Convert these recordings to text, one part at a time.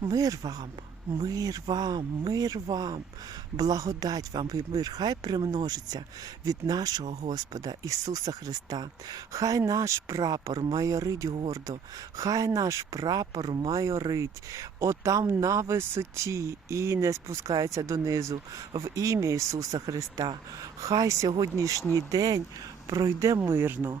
Мир вам, мир вам, мир вам, благодать вам і мир, хай примножиться від нашого Господа Ісуса Христа. Хай наш прапор майорить гордо, хай наш прапор майорить отам на висоті і не спускається донизу в ім'я Ісуса Христа. Хай сьогоднішній день пройде мирно.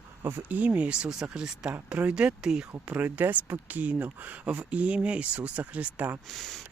В ім'я Ісуса Христа пройде тихо, пройде спокійно, в ім'я Ісуса Христа.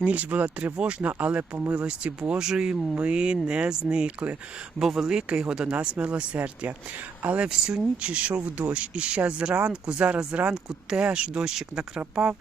Ніч була тривожна, але по милості Божої ми не зникли, бо велике його до нас милосердя. Але всю ніч йшов дощ, і ще зранку, зараз зранку теж дощик накрапав,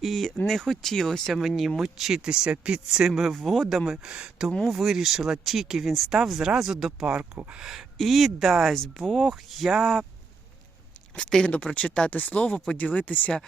і не хотілося мені мочитися під цими водами, тому вирішила, тільки він став зразу до парку. І дасть Бог, я встигну прочитати слово, поділитися,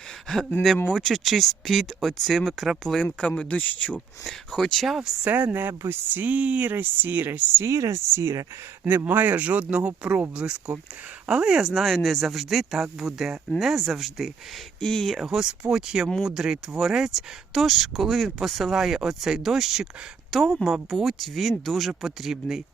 не мучачись під оцими краплинками дощу. Хоча все небо сіре, сіре, сіре, сіре, немає жодного проблиску. Але я знаю, не завжди так буде, не завжди. І Господь є мудрий творець, тож, коли він посилає оцей дощик, то, мабуть, він дуже потрібний.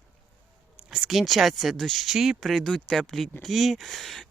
Скінчаться дощі, прийдуть теплі дні,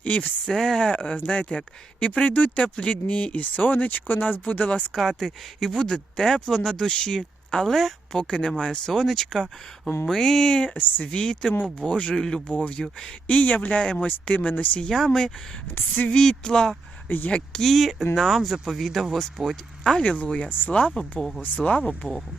і все, е, знаєте як, і прийдуть теплі дні, і сонечко нас буде ласкати, і буде тепло на душі. Але поки немає сонечка, ми світимо Божою любов'ю і являємось тими носіями світла, які нам заповідав Господь. Алілуя! Слава Богу! Слава Богу!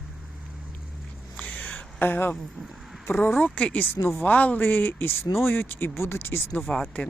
Пророки існували, існують і будуть існувати.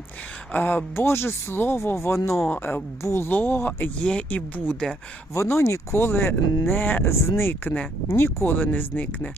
Е, Боже Слово, воно е, було, є і буде. Воно ніколи не зникне, ніколи не зникне.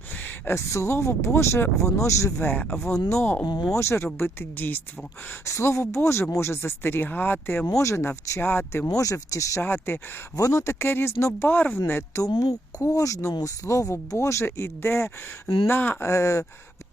Е, Слово Боже, воно живе, воно може робити дійство. Слово Боже може застерігати, може навчати, може втішати. Воно таке різнобарвне, тому кожному Слово Боже іде на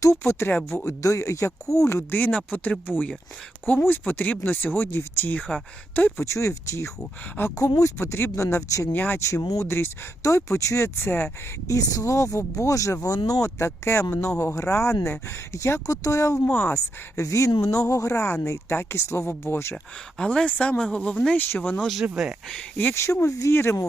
ту потребу, до яку людина потребує. Комусь потрібно сьогодні втіха, той почує втіху, а комусь потрібно навчання чи мудрість, той почує це. І Слово Боже, воно таке многогранне, як отой алмаз. Він многогранний, так і Слово Боже. Але саме головне, що воно живе. І якщо ми віримо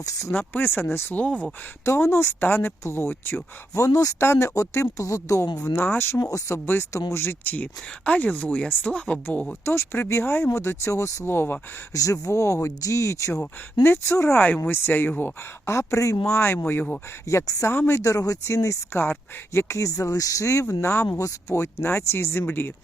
в написане слово, то воно стане плоттю, воно стане отим плодом в нашому особистому житті. Алілуя, слава Богу! Тож прибігаємо до цього слова, живого, діючого, не цураймося його, а приймаємо його як самий дорогоцінний скарб, який залишив нам Господь на цій землі.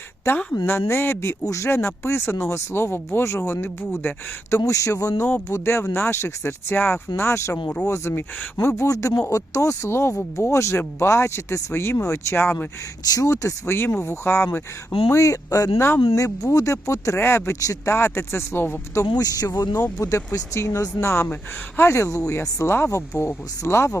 Там на небі уже написаного Слова Божого не буде, тому що воно буде в наших серцях, в нашому розумі. Ми будемо ото Слово Боже бачити своїми очами, чути своїми вухами. Ми, е, нам не буде потреби читати це слово, тому що воно буде постійно з нами. Алілуя! Слава Богу! Слава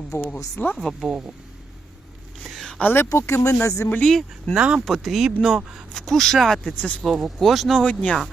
Богу! Слава Богу! Але поки ми на землі, нам потрібно вкушати це слово кожного дня,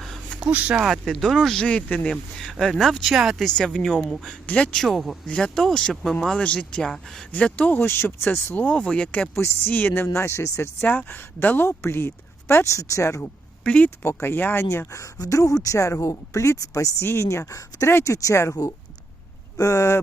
вкушати, дорожити ним, е, навчатися в ньому. Для чого? Для того, щоб ми мали життя, для того, щоб це слово, яке посіяне в наші серця, дало плід. В першу чергу. Плід покаяння, в другу чергу плід спасіння, в третю чергу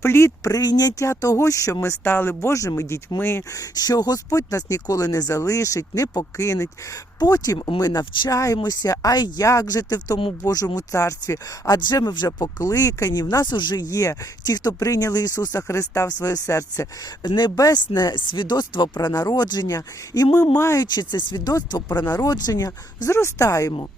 плід прийняття того, що ми стали Божими дітьми, що Господь нас ніколи не залишить, не покинеть. Потім ми навчаємося, а як жити в тому Божому царстві? Адже ми вже покликані, в нас вже є ті, хто прийняли Ісуса Христа в своє серце, небесне свідоцтво про народження. І ми, маючи це свідоцтво про народження, зростаємо,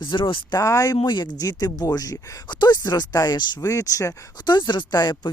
зростаємо як діти Божі. Хтось зростає швидше, хтось зростає повільніше,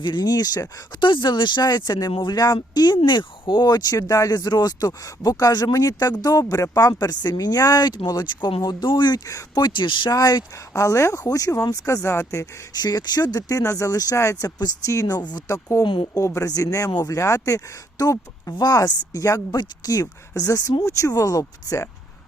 хтось залишається немовлям і не хоче далі зросту, бо каже, мені так добре, памперси міняють, молочком годують, потішають. Але хочу вам сказати, що якщо дитина залишається постійно в такому образі немовляти, то б вас, як батьків, засмучувало б це.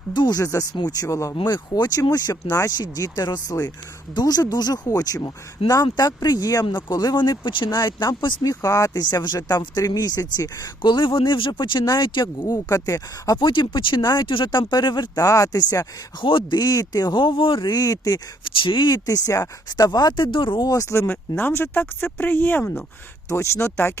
Дуже засмучувало. Ми хочемо, щоб наші діти росли. Дуже дуже хочемо. Нам так приємно, коли вони починають нам посміхатися вже там в три місяці, коли вони вже починають як гукати, а потім починають уже там перевертатися, ходити, говорити, вчитися, ставати дорослими. Нам же так це приємно. Точно так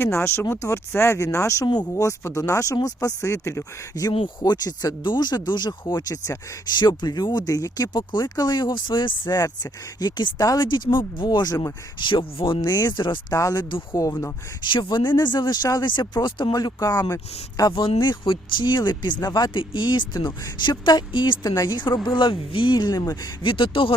і нашому Творцеві, нашому Господу, нашому Спасителю. Йому хочеться, дуже дуже хочеться, щоб люди, які покликали його в своє серце, які стали дітьми Божими, щоб вони зростали духовно, щоб вони не залишалися просто малюками, а вони хотіли пізнавати істину, щоб та істина їх робила вільними від того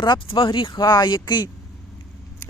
рабства гріха, який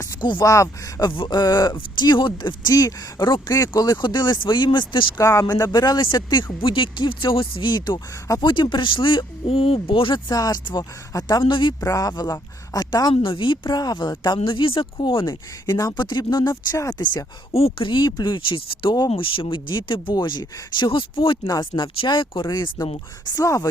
скував в, е, в, ті, в ті роки, коли ходили своїми стежками, набиралися тих будь-яків цього світу, а потім прийшли у Боже царство, а там нові правила, а там нові правила, там нові закони. І нам потрібно навчатися, укріплюючись в тому, що ми діти Божі, що Господь нас навчає корисному. Слава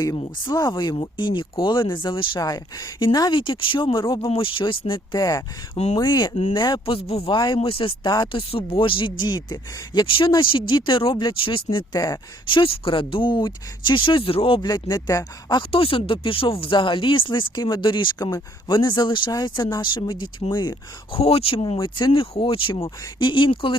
йому, слава йому і ніколи не залишає. І навіть якщо ми робимо щось не те, ми не позбуваємося статусу Божі діти. Якщо наші діти роблять щось не те, щось вкрадуть чи щось зроблять не те, а хтось он допішов взагалі слизькими доріжками, вони залишаються нашими дітьми. Хочемо ми це не хочемо. І інколи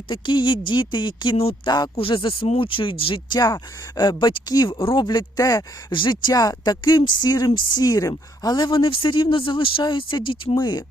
такі є діти, які ну так уже засмучують життя е, батьків, роблять те життя таким сірим сірим, але вони все рівно залишаються дітьми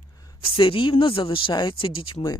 все рівно залишаються дітьми.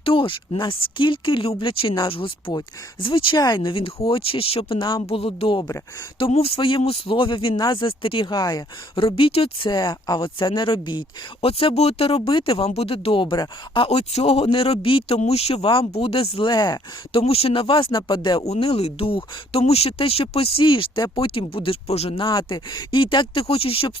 Тож, наскільки люблячий наш Господь, звичайно, Він хоче, щоб нам було добре. Тому в своєму слові Він нас застерігає. Робіть оце, а оце не робіть. Оце будете робити, вам буде добре. А оцього не робіть, тому що вам буде зле, тому що на вас нападе унилий дух, тому що те, що посієш, те потім будеш пожинати. І так ти хочеш, щоб з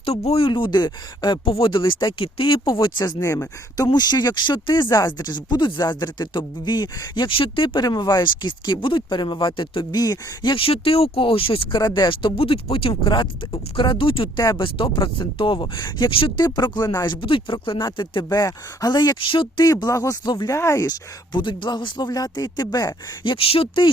тобою люди е, поводились, так і ти поводься з ними. Тому що якщо ти заздриш, будуть заздрити тобі. Якщо ти перемиваєш кістки, будуть перемивати тобі. Якщо ти у когось щось крадеш, то будуть потім вкрад- вкрадуть у тебе стопроцентово. Якщо ти проклинаєш, будуть проклинати тебе. Але якщо ти благословляєш, будуть благословляти і тебе. Якщо ти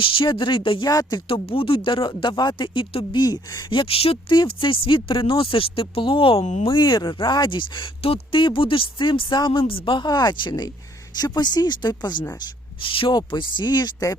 щедрий даятель, то будуть давати і тобі. Якщо ти в цей світ приносиш тепло, мир, радість, то ти будеш цим самим збагачений. Що посієш, то й пожнеш. Що посієш, те й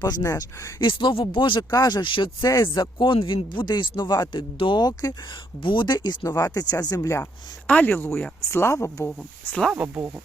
пожнеш. І слово Боже каже, що цей закон він буде існувати, доки буде існувати ця земля. Алілуя! Слава Богу! Слава Богу!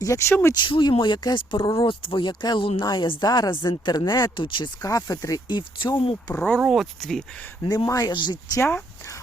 Якщо ми чуємо якесь пророцтво, яке лунає зараз з інтернету чи з кафедри, і в цьому пророцтві немає життя,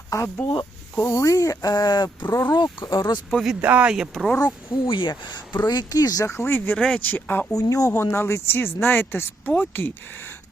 або коли е, пророк розповідає, пророкує про якісь жахливі речі, а у нього на лиці, знаєте, спокій,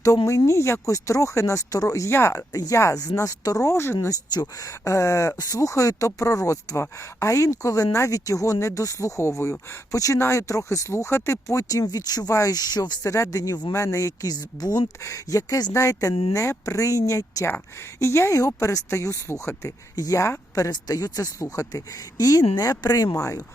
то мені якось трохи насторо... я, я з настороженістю е, слухаю то пророцтво, а інколи навіть його не дослуховую. Починаю трохи слухати, потім відчуваю, що всередині в мене якийсь бунт, яке, знаєте, неприйняття. І я його перестаю слухати. Я перестаю це слухати і не приймаю.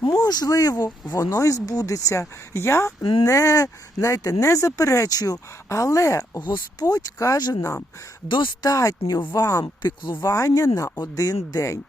Можливо, воно і збудеться. Я не, знаєте, не заперечую, але Господь каже нам: достатньо вам піклування на один день.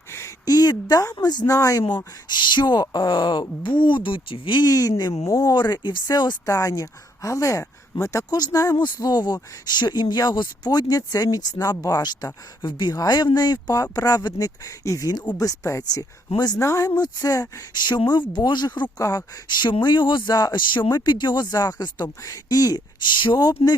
І да, ми знаємо, що е, будуть війни, море і все останнє. Але ми також знаємо слово, що ім'я Господнє це міцна башта. Вбігає в неї праведник, і він у безпеці. Ми знаємо це, що ми в Божих руках, що ми, його що ми під його захистом. І що б не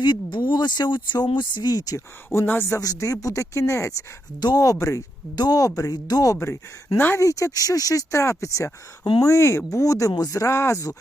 відбулося у цьому світі, у нас завжди буде кінець. Добрий, добрий, добрий. Навіть якщо щось трапиться, ми будемо зразу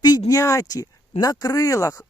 підняті на крилах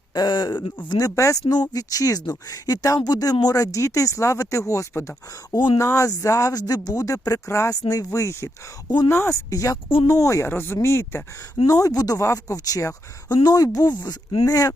в небесну вітчизну, і там будемо радіти і славити Господа. У нас завжди буде прекрасний вихід. У нас, як у Ноя, розумієте? Ной будував ковчег. Ной був не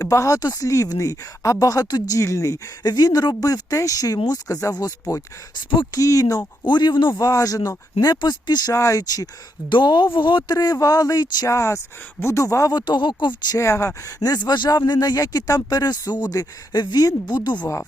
багатослівний, а багатодільний. Він робив те, що йому сказав Господь. Спокійно, урівноважено, не поспішаючи, довготривалий час будував отого ковчега, не зважав ні на які там пересуди. Він будував.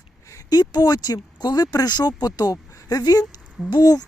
І потім, коли прийшов потоп, він був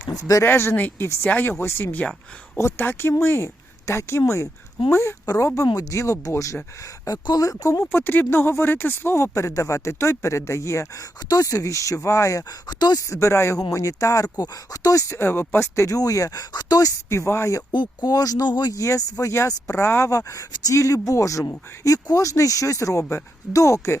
збережений і вся його сім'я. Отак і ми. Так і ми. Ми робимо діло Боже. Е, Коли кому потрібно говорити слово передавати, той передає. Хтось увіщуває, хтось збирає гуманітарку, хтось е, пастирює, хтось співає. У кожного є своя справа в тілі Божому, і кожний щось робить, доки.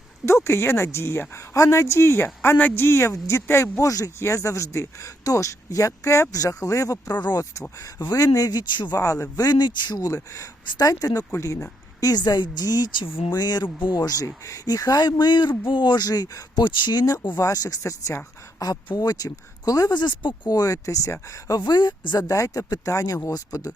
Доки є надія, а надія, а надія в дітей Божих є завжди. Тож, яке б жахливе пророцтво ви не відчували, ви не чули, встаньте на коліна і зайдіть в мир Божий. І хай мир Божий почине у ваших серцях. А потім, коли ви заспокоїтеся, ви задайте питання Господу: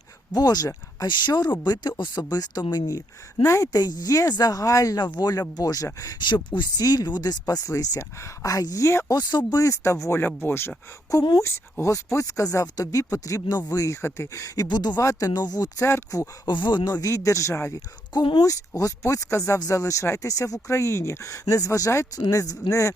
Боже, а що робити особисто мені? Знаєте, є загальна воля Божа, щоб усі люди спаслися. А є особиста воля Божа. Комусь Господь сказав, тобі потрібно виїхати і будувати нову церкву в новій державі. Комусь Господь сказав, залишайтеся в Україні, не зважайте, не, не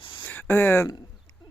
е,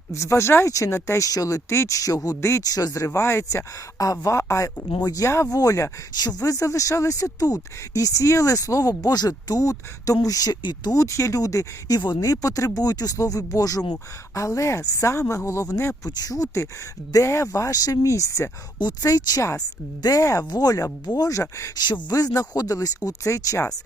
зважаючи на те, що летить, що гудить, що зривається, а, ва, а моя воля, щоб ви залишалися тут і сіяли Слово Боже тут, тому що і тут є люди, і вони потребують у Слові Божому. Але саме головне почути, де ваше місце у цей час, де воля Божа, щоб ви знаходились у цей час.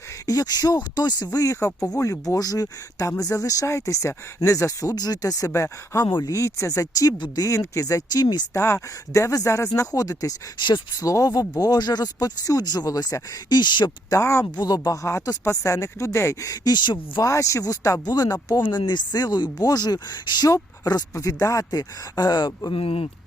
І якщо хтось виїхав по волі Божої, там і залишайтеся, не засуджуйте себе, а моліться за ті будинки, за ті міста, де ви зараз знаходитесь, щоб Слово Боже розповсюджувалося, і щоб там було багато спасених людей, і щоб ваші вуста були наповнені силою Божою, щоб розповідати, е,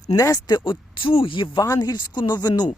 нести оцю євангельську новину.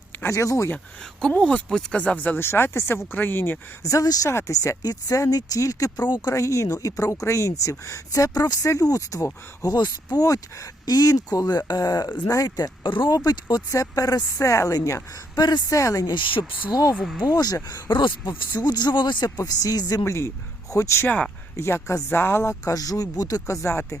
Алілуя! Кому Господь сказав залишатися в Україні? Залишатися. І це не тільки про Україну і про українців, це про все людство. Господь інколи, е, знаєте, робить оце переселення. Переселення, щоб Слово Боже розповсюджувалося по всій землі. Хоча я казала, кажу і буду казати.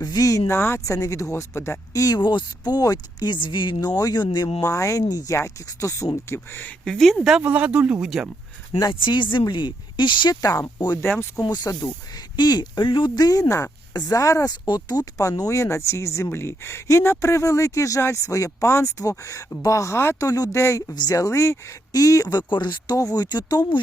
Війна це не від Господа, і Господь із війною не має ніяких стосунків. Він дав владу людям на цій землі і ще там, у Едемському саду. І людина зараз отут панує на цій землі. І на превеликий жаль, своє панство багато людей взяли і використовують у тому,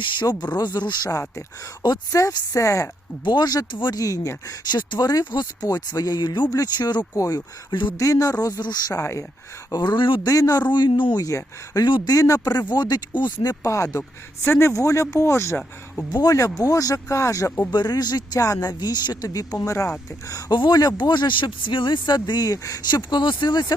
щоб розрушати. Оце все Боже творіння, що створив Господь своєю люблячою рукою. Людина розрушає, людина руйнує, людина приводить у знепадок. Це не воля Божа. Воля Божа каже: обери життя, навіщо тобі помирати? Воля Божа, щоб цвіли сади, щоб колосилася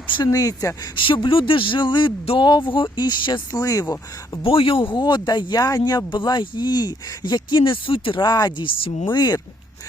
пшениця, щоб люди жили довго і щасливо, бо його даяння благі, які несуть радість, мир,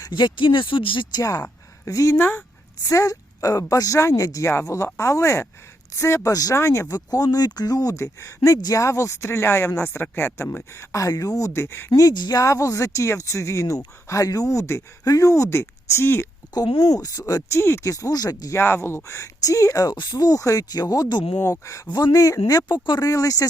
які несуть життя. Війна це е, бажання дьявола, але це бажання виконують люди. Не дьявол стріляє в нас ракетами, а люди. Не дьявол затіяв цю війну, а люди. Люди, ті, кому е, ті, які служать дьяволу, ті е, слухають його думок. Вони не покорилися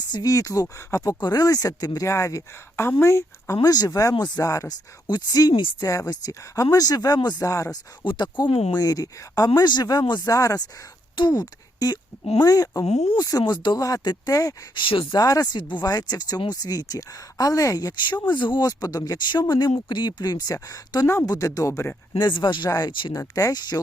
світлу, а покорилися темряві. А ми, а ми живемо зараз у цій місцевості. А ми живемо зараз у такому мирі. А ми живемо зараз тут. І ми мусимо здолати те, що зараз відбувається в цьому світі. Але якщо ми з Господом, якщо ми ним укріплюємося, то нам буде добре, незважаючи на те, що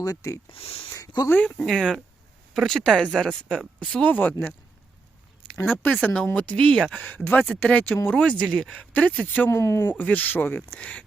летить. Коли е, прочитаю зараз е, слово одне, Написано в Матвія в 23 розділі, в 37 віршові.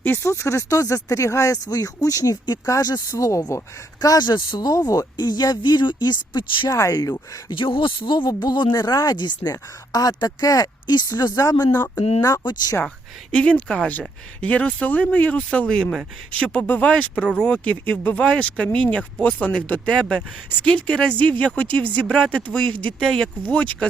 Ісус Христос застерігає своїх учнів і каже слово. Каже слово, і я вірю із печаллю. Його слово було не радісне, а таке із сльозами на, на очах. І він каже: Єрусалиме, Єрусалиме, що побиваєш пророків і вбиваєш каміннях, посланих до тебе. Скільки разів я хотів зібрати твоїх дітей, як вочка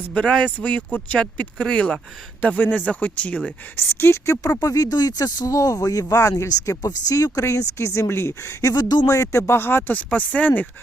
збирає своїх курчат під крила, та ви не захотіли. Скільки проповідується слово євангельське по всій українській землі, і ви думаєте, багато спасених.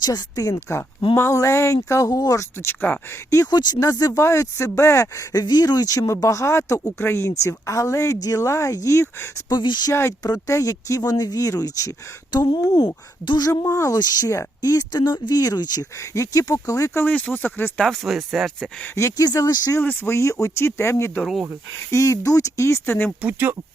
Частинка, маленька горсточка, і хоч називають себе віруючими багато українців, але діла їх сповіщають про те, які вони віруючі. Тому дуже мало ще істинно віруючих, які покликали Ісуса Христа в своє серце, які залишили свої оті темні дороги і йдуть істинним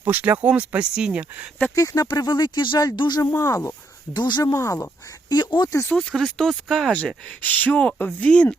по шляхом спасіння. Таких, на превеликий жаль, дуже мало. Дуже мало. І от Ісус Христос каже, що Він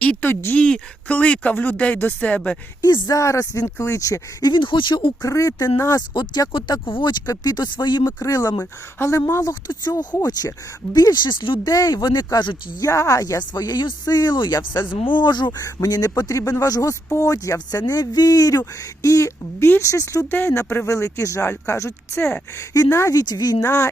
і тоді кликав людей до себе, і зараз він кличе, і він хоче укрити нас, от як отак вочка під своїми крилами. Але мало хто цього хоче. Більшість людей вони кажуть: Я, я своєю силою, я все зможу, мені не потрібен ваш Господь, я в це не вірю. І більшість людей, на превеликий жаль, кажуть це. І навіть війна,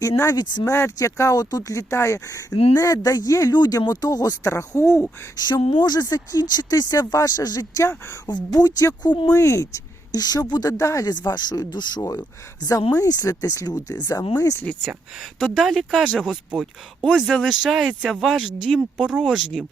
і навіть смерть, яка отут літає, не дає людям отого страху, що може закінчитися ваше життя в будь-яку мить. І що буде далі з вашою душою? Замислитесь, люди, замисліться. То далі каже Господь: ось залишається ваш дім порожнім.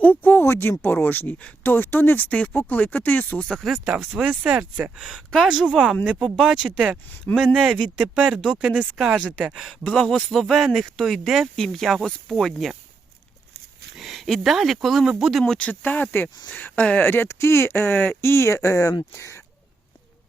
У кого дім порожній? Той, хто не встиг покликати Ісуса Христа в своє серце. Кажу вам, не побачите мене відтепер, доки не скажете. Благословений, хто йде в ім'я Господнє. І далі, коли ми будемо читати е, рядки е, і е,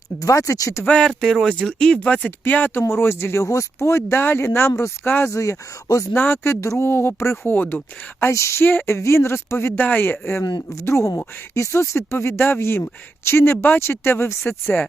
24 розділ і в 25 розділі Господь далі нам розказує ознаки другого приходу. А ще він розповідає ем, в другому: Ісус відповідав їм: чи не бачите ви все це?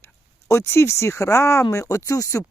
Оці всі храми, оцю всю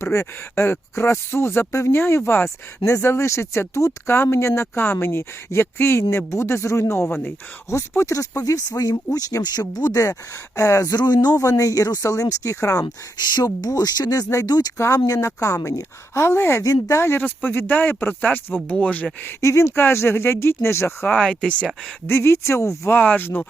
е, красу, запевняю вас, не залишиться тут каменя на камені, який не буде зруйнований. Господь розповів своїм учням, що буде е, зруйнований Єрусалимський храм, що, що не знайдуть камня на камені. Але він далі розповідає про царство Боже. І він каже: глядіть, не жахайтеся, дивіться уважно,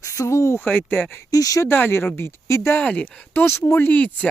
слухайте. І що далі робіть? І далі. Тож моліться.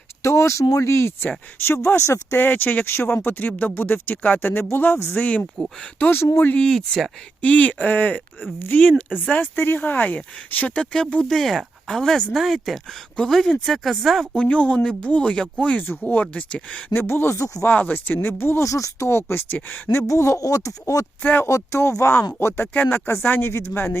Тож моліться, щоб ваша втеча, якщо вам потрібно буде втікати, не була взимку. Тож моліться. І е, він застерігає, що таке буде. Але знаєте, коли він це казав, у нього не було якоїсь гордості, не було зухвалості, не було жорстокості, не було от, от це, ото вам, отаке наказання від мене.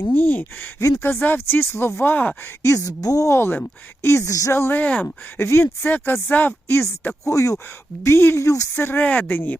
Ні. Він казав ці слова із болем, із жалем. Він це казав із такою біллю всередині.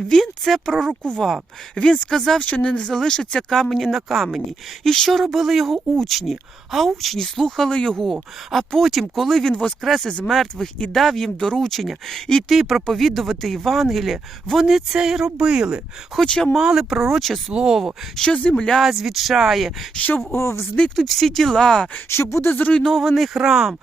Він це пророкував. Він сказав, що не залишиться камені на камені. І що робили його учні? А учні слухали його. А потім, коли він воскрес із мертвих і дав їм доручення йти проповідувати Євангеліє, вони це і робили. Хоча мали пророче слово, що земля звідчає, що зникнуть всі діла, що буде зруйнований храм.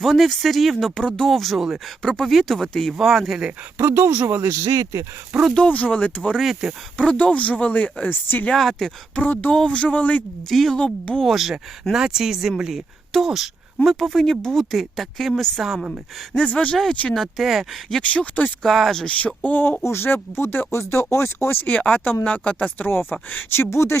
Вони все рівно продовжували проповідувати Євангеліє, продовжували жити, продовжували творити, продовжували е, зціляти, продовжували діло Боже на цій землі. Тож. Ми повинні бути такими самими, незважаючи на те, якщо хтось каже, що о, уже буде ось до ось ось і атомна катастрофа, чи буде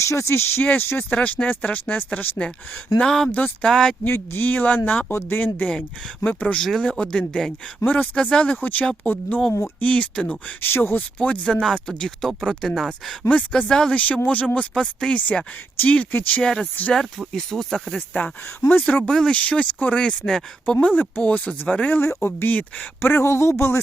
щось іще, щось страшне, страшне, страшне. Нам достатньо діла на один день. Ми прожили один день. Ми розказали хоча б одному істину, що Господь за нас, тоді хто проти нас. Ми сказали, що можемо спастися тільки через жертву Ісуса Христа. Ми зробили щось щось корисне, помили посуд, зварили обід, приголубили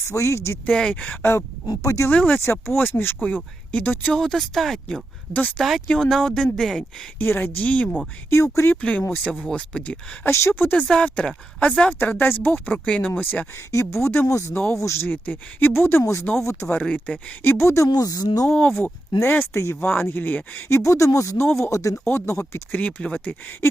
своїх дітей, е, поділилися посмішкою. І до цього достатньо. Достатньо на один день. І радіємо, і укріплюємося в Господі. А що буде завтра? А завтра, дасть Бог, прокинемося і будемо знову жити, і будемо знову творити, і будемо знову нести Євангеліє, і будемо знову один одного підкріплювати і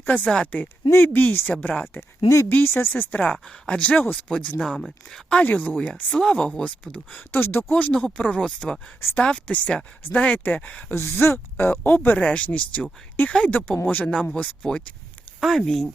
казати: не бійся, брате, не бійся, сестра, адже Господь з нами. Алілуя! Слава Господу! Тож до кожного пророцтва ставтеся, знаєте, з е, обережністю, і хай допоможе нам Господь. Амінь.